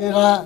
ਮੇਰਾ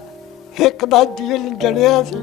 ਇੱਕ ਦਾ ਦਿਲ ਜੜਿਆ ਸੀ।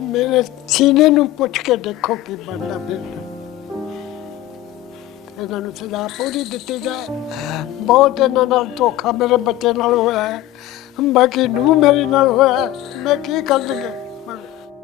ਮੇਰੇ ਸੀਨੇ ਨੂੰ ਪੁੱਛ ਕੇ ਦੇਖੋ ਕੀ ਬਣਦਾ ਫਿਰਦਾ ਇਹਨਾਂ ਨੂੰ ਸਜ਼ਾ ਪੂਰੀ ਦਿੱਤੀ ਜਾਏ। ਬਹੁਤ ਇਹਨਾਂ ਨਾਲ ਧੋਖਾ ਮੇਰੇ ਬੱਚੇ ਨਾਲ ਹੋਇਆ ਹੈ। ਬਾਕੀ ਨੂੰ ਮੇਰੇ ਨਾਲ ਹੋਇਆ ਮੈਂ ਕੀ ਕਰ ਲਵਾਂ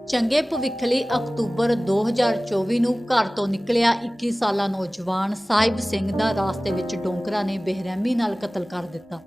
ਚੰਗੇ ਭਵਿੱਖ ਲਈ ਅਕਤੂਬਰ 2024 ਨੂੰ ਘਰ ਤੋਂ ਨਿਕਲਿਆ 21 ਸਾਲਾ ਨੌਜਵਾਨ ਸਾਹਿਬ ਸਿੰਘ ਦਾ ਰਾਸਤੇ ਵਿੱਚ ਡੋਂਕਰਾ ਨੇ ਬੇਰਹਿਮੀ ਨਾਲ ਕਤਲ ਕਰ ਦਿੱਤਾ।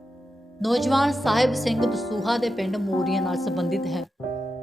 ਨੌਜਵਾਨ ਸਾਹਿਬ ਸਿੰਘ ਦਸੂਹਾ ਦੇ ਪਿੰਡ ਮੋਰੀਆਂ ਨਾਲ ਸੰਬੰਧਿਤ ਹੈ।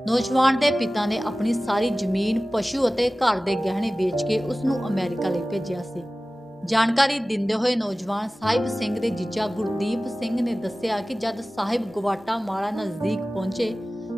ਨੌਜਵਾਨ ਦੇ ਪਿਤਾ ਨੇ ਆਪਣੀ ਸਾਰੀ ਜ਼ਮੀਨ, ਪਸ਼ੂ ਅਤੇ ਘਰ ਦੇ ਗਹਿਣੇ ਵੇਚ ਕੇ ਉਸ ਨੂੰ ਅਮਰੀਕਾ ਲਈ ਭੇਜਿਆ ਸੀ। ਜਾਣਕਾਰੀ ਦਿੰਦੇ ਹੋਏ ਨੌਜਵਾਨ ਸਾਹਿਬ ਸਿੰਘ ਦੇ ਜੀਜਾ ਗੁਰਦੀਪ ਸਿੰਘ ਨੇ ਦੱਸਿਆ ਕਿ ਜਦ ਸਾਹਿਬ ਗਵਾਟਾ ਮਾਲਾ ਨਜ਼ਦੀਕ ਪਹੁੰਚੇ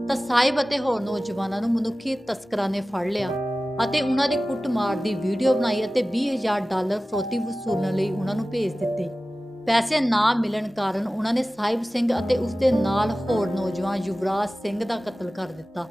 ਤਾਂ ਸਾਹਿਬ ਅਤੇ ਹੋਰ ਨੌਜਵਾਨਾਂ ਨੂੰ ਮਨੁੱਖੀ ਤਸਕਰਾਂ ਨੇ ਫੜ ਲਿਆ ਅਤੇ ਉਹਨਾਂ ਦੀ ਕੁੱਟਮਾਰ ਦੀ ਵੀਡੀਓ ਬਣਾਈ ਅਤੇ 20000 ਡਾਲਰ ਫਰੋਤੀ ਵਸੂਲਣ ਲਈ ਉਹਨਾਂ ਨੂੰ ਭੇਜ ਦਿੱਤੇ। ਪੈਸੇ ਨਾ ਮਿਲਣ ਕਾਰਨ ਉਹਨਾਂ ਨੇ ਸਾਹਿਬ ਸਿੰਘ ਅਤੇ ਉਸ ਦੇ ਨਾਲ ਹੋਰ ਨੌਜਵਾਨ ਯੁਵਰਾਜ ਸਿੰਘ ਦਾ ਕਤਲ ਕਰ ਦਿੱਤਾ।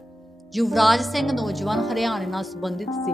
ਯੁਵਰਾਜ ਸਿੰਘ ਨੌਜਵਾਨ ਹਰਿਆਣੇ ਨਾਲ ਸੰਬੰਧਿਤ ਸੀ।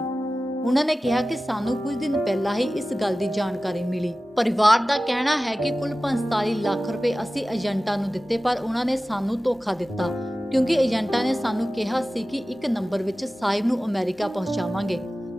ਉਹਨਾਂ ਨੇ ਕਿਹਾ ਕਿ ਸਾਨੂੰ ਕੁਝ ਦਿਨ ਪਹਿਲਾਂ ਹੀ ਇਸ ਗੱਲ ਦੀ ਜਾਣਕਾਰੀ ਮਿਲੀ। ਪਰਿਵਾਰ ਦਾ ਕਹਿਣਾ ਹੈ ਕਿ ਕੁੱਲ 45 ਲੱਖ ਰੁਪਏ ਅਸੀਂ ਏਜੰਟਾਂ ਨੂੰ ਦਿੱਤੇ ਪਰ ਉਹਨਾਂ ਨੇ ਸਾਨੂੰ ਧੋਖਾ ਦਿੱਤਾ। ਕਿਉਂਕਿ ਏਜੰਟਾਂ ਨੇ ਸਾਨੂੰ ਕਿਹਾ ਸੀ ਕਿ ਇੱਕ ਨੰਬਰ ਵਿੱਚ ਸਾਹਿਬ ਨੂੰ ਅਮਰੀਕਾ ਪਹੁੰਚਾਵਾਂਗੇ।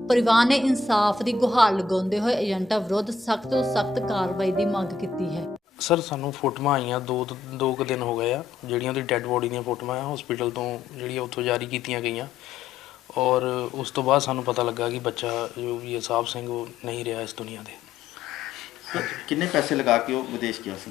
ਪਰਿਵਾਰ ਨੇ ਇਨਸਾਫ ਦੀ ਗੁਹਾਰ ਲਗਾਉਂਦੇ ਹੋਏ ਏਜੰਟਾਂ ਵਿਰੁੱਧ ਸਖਤ ਤੋਂ ਸਖਤ ਕਾਰਵਾਈ ਦੀ ਮੰਗ ਕੀਤੀ ਹੈ। ਸਰ ਸਾਨੂੰ ਫੋਟੋਆਂ ਆਈਆਂ ਦੋ ਦੋ ਕੁ ਦਿਨ ਹੋ ਗਏ ਆ ਜਿਹੜੀਆਂ ਉਹਦੀ ਡੈੱਡ ਬੋਡੀ ਦੀਆਂ ਫੋਟੋਆਂ ਆ ਹਸਪੀਟਲ ਤੋਂ ਜਿਹੜੀਆਂ ਉੱਥੋਂ ਜਾਰੀ ਕੀਤੀਆਂ ਗਈਆਂ। ਔਰ ਉਸ ਤੋਂ ਬਾਅਦ ਸਾਨੂੰ ਪਤਾ ਲੱਗਾ ਕਿ ਬੱਚਾ ਜੋ ਵੀ ਹੈ ਸਾਹਿਬ ਸਿੰਘ ਉਹ ਨਹੀਂ ਰਿਹਾ ਇਸ ਦੁਨੀਆ ਦੇ ਕਿੰਨੇ ਪੈਸੇ ਲਗਾ ਕੇ ਉਹ ਵਿਦੇਸ਼ ਗਿਆ ਸੀ?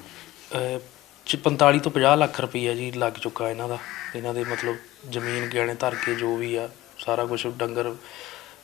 ਚ 45 ਤੋਂ 50 ਲੱਖ ਰੁਪਈਆ ਜੀ ਲੱਗ ਚੁੱਕਾ ਇਹਨਾਂ ਦਾ। ਇਹਨਾਂ ਦੇ ਮਤਲਬ ਜ਼ਮੀਨ ਗਹਿਣੇ ਧਰ ਕੇ ਜੋ ਵੀ ਆ ਸਾਰਾ ਕੁਝ ਡੰਗਰ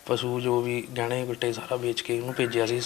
ਪਸ਼ੂ ਜੋ ਵੀ ਗਹਿਣੇ ਗੁੱਟੇ ਸਾਰਾ ਵੇਚ ਕੇ ਉਹਨੂੰ ਭੇਜਿਆ ਸੀ।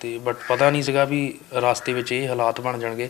ਤੇ ਬਟ ਪਤਾ ਨਹੀਂ ਸੀਗਾ ਵੀ ਰਾਸਤੇ ਵਿੱਚ ਇਹ ਹਾਲਾਤ ਬਣ ਜਾਣਗੇ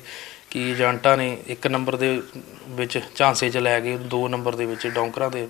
ਕਿ ਏਜੰਟਾਂ ਨੇ ਇੱਕ ਨੰਬਰ ਦੇ ਵਿੱਚ ਝਾਂਸੇ 'ਚ ਲੈ ਕੇ ਦੋ ਨੰਬਰ ਦੇ ਵਿੱਚ ਡੌਂਕਰਾਂ ਦੇ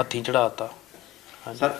ਹੱਥੀਂ ਚੜਾਤਾ ਸਰ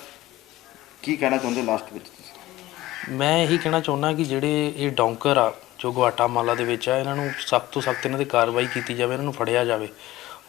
ਕੀ ਕਹਿਣਾ ਚਾਹੁੰਦੇ ਲਾਸਟ ਵਿੱਚ ਤੁਸੀਂ? ਮੈਂ ਇਹੀ ਕਹਿਣਾ ਚਾਹੁੰਦਾ ਕਿ ਜਿਹੜੇ ਇਹ ਡੌਂਕਰ ਆ ਜੋ ਗੁਆਟਾਮਾਲਾ ਦੇ ਵਿੱਚ ਆ, ਇਹਨਾਂ ਨੂੰ ਸਖਤ ਤੋਂ ਸਖਤ ਇਹਨਾਂ ਤੇ ਕਾਰਵਾਈ ਕੀਤੀ ਜਾਵੇ, ਇਹਨਾਂ ਨੂੰ ਫੜਿਆ ਜਾਵੇ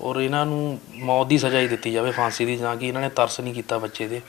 ਔਰ ਇਹਨਾਂ ਨੂੰ ਮੌਤ ਦੀ ਸਜ਼ਾ ਹੀ ਦਿੱਤੀ ਜਾਵੇ ਫਾਂਸੀ ਦੀ ਜਾਂ ਕਿ ਇਹਨਾਂ ਨੇ ਤਰਸ ਨਹੀਂ ਕੀਤਾ ਬੱਚੇ ਦੇ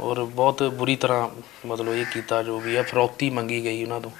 ਔਰ ਬਹੁਤ ਬੁਰੀ ਤਰ੍ਹਾਂ ਮਤਲਬ ਇਹ ਕੀਤਾ ਜੋ ਵੀ ਆ, ਫਰੋਤੀ ਮੰਗੀ ਗਈ ਉਹਨਾਂ ਤੋਂ।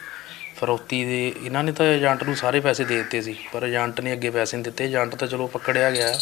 ਫਰੋਤੀ ਦੇ, ਇਹਨਾਂ ਨੇ ਤਾਂ ਏਜੰਟ ਨੂੰ ਸਾਰੇ ਪੈਸੇ ਦੇ ਦਿੱਤੇ ਸੀ, ਪਰ ਏਜੰਟ ਨੇ ਅੱਗੇ ਪੈਸੇ ਨਹੀਂ ਦਿੱਤੇ, ਏਜੰਟ ਤਾਂ ਚਲੋ ਪਕੜਿਆ ਗਿਆ,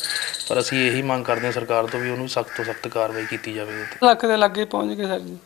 ਪਰ ਅਸੀਂ ਇਹੀ ਮੰਗ ਕਰਦੇ ਹਾਂ ਸਰਕਾਰ ਤੋਂ ਵੀ ਉਹਨੂੰ ਸਖਤ ਤੋਂ ਸਖਤ ਕਾਰਵਾਈ ਕੀਤੀ ਜਾਵੇ। ਲੱਖ ਦੇ ਲਾਗੇ ਪਹੁੰਚ ਗਏ ਸਰ ਜੀ।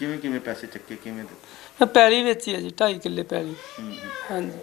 ਕਿਵੇਂ ਕਿਵੇਂ ਪੈਸੇ ਚੱਕੇ ਕਿਵੇਂ ਦੇ? ਮੈਂ ਪੈਲੀ ਵੇਚੀ ਹੈ ਜੀ 2.5 ਕਿੱਲੇ ਪੈਲੀ। ਹੂੰ, ਹੂੰ। ਹਾਂਜੀ।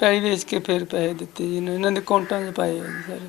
ਪੈਲੀ ਵੇਚ ਕੇ ਫਿਰ ਪੈਸੇ ਦਿੱਤੇ ਜੀ ਇਹਨਾਂ ਇਹਨਾਂ ਦੇ ਅਕਾਊਂਟਾਂ 'ਚ ਪਾਏ ਆ ਜੀ ਸਾਰੇ।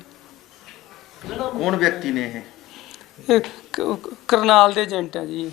ਕੌਣ ਵਿਅਕਤੀ ਨੇ ਇਹ? ਇਹ ਕ- ਕਰਨਾਲ ਦੇ ਏਜੰਟ ਆ ਜੀ।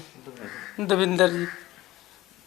ਦਵਿੰਦਰ ਜੀ।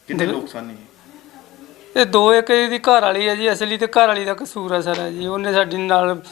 ਕਿੰਨੇ ਲੋਕ ਸਨ ਇਹ? ਇਹ ਦੋ ਇੱਕ ਇਹਦੀ ਘਰ ਵਾਲੀ ਹੈ ਜੀ ਅਸਲੀ ਤੇ ਘਰ ਵਾਲੀ ਦਾ ਕਸੂਰ ਆ ਸਾਰਾ ਜੀ। ਉਹਨੇ ਸਾਡੀ ਨਾਲ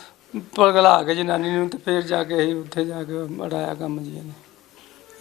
ਪਗਲਾ ਕੇ ਜਨਾਨੀ ਨੂੰ ਤੇ ਫਿਰ ਜਾ ਕੇ ਅਸੀਂ ਉੱਥੇ ਜਾ ਕੇ ਮੜਾਇਆ ਕੰਮ ਜੀ ਇਹਨੇ। ਇਹ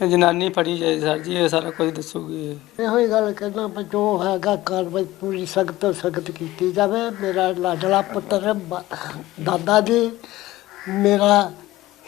ਜਨਾਨੀ ਫੜੀ ਜਾਏ ਸਰ ਜੀ, ਇਹ ਸਾਰਾ ਕੁਝ ਦੱਸੂਗੀ। ਇਹ ਇਹੋ ਹੀ ਗੱਲ ਕਹਿਣਾ ਵੀ ਜੋ ਹੈਗਾ ਕਾਰਵਾਈ ਪੂਰੀ ਸਖਤ ਤੋਂ ਸਖਤ ਕੀਤੀ ਜਾਵੇ। ਮੇਰਾ ਲਾਡਲਾ ਪੁੱਤਰ ਬ- ਦਾਦਾ ਜੀ, ਮੇਰਾ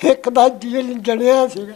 ਇੱਕ ਦਾ ਦਿਲ ਜੜਿਆ ਸੀ।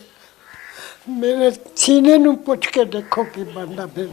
ਮੇਰੇ ਸੀਨੇ ਨੂੰ ਪੁੱਛ ਕੇ ਦੇਖੋ ਕੀ ਬਣਦਾ ਫਿਰ।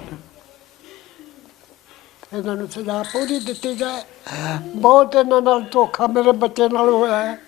ਇਹਨਾਂ ਨੂੰ ਸਜ਼ਾ ਪੂਰੀ ਦਿੱਤੀ ਜਾਏ। ਬਹੁਤ ਇਹਨਾਂ ਨਾਲ ਧੋਖਾ ਮੇਰੇ ਬੱਚੇ ਨਾਲ ਹੋਇਆ ਹੈ।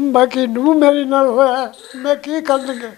ਬਾਕੀ ਨੂੰ ਮੇਰੇ ਨਾਲ ਹੋਇਆ ਹੈ। ਮੈਂ ਕੀ ਕਰਨਗੇ?